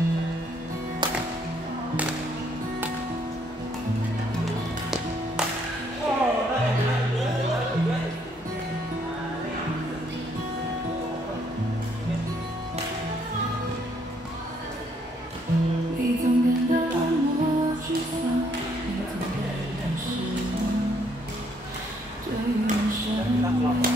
你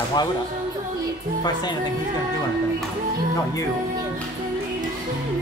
Yeah, why would I? If I say anything, he's going to do anything. Not you.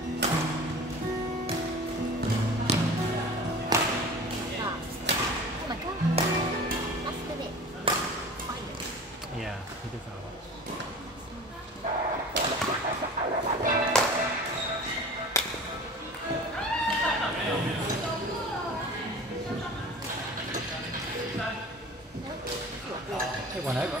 It went over.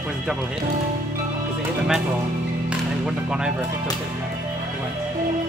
It was a double hit. Because it hit the metal and it wouldn't have gone over if it took it. It went.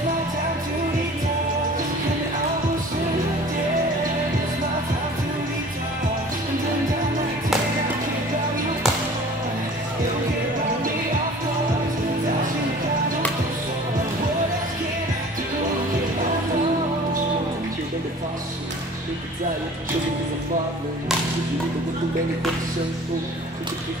给你分个胜负 cuz you think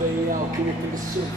非要给我 footstep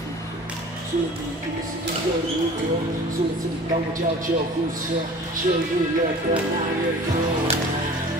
是我不的束缚试你施如何如果我自己反复叫救护车陷入了的那一刻。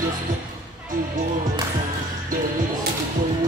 就是不不 when 你的世界我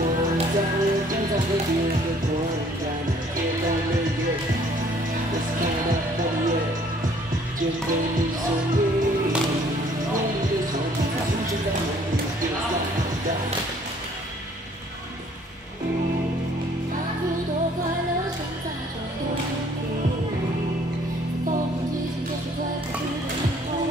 在我的地盘这你就在我的地盘这我是我的地盘 don't